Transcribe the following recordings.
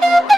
Thank you.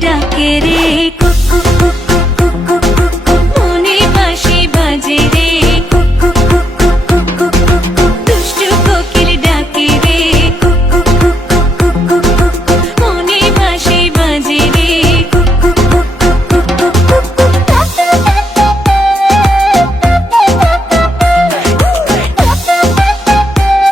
ডাকে রে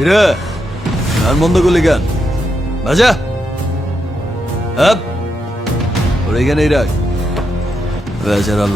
কিরে গান বন্ধ করলি গান বাজা। ওর এখানেই রাখ।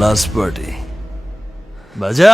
লাস্ট পার্টি বাজা।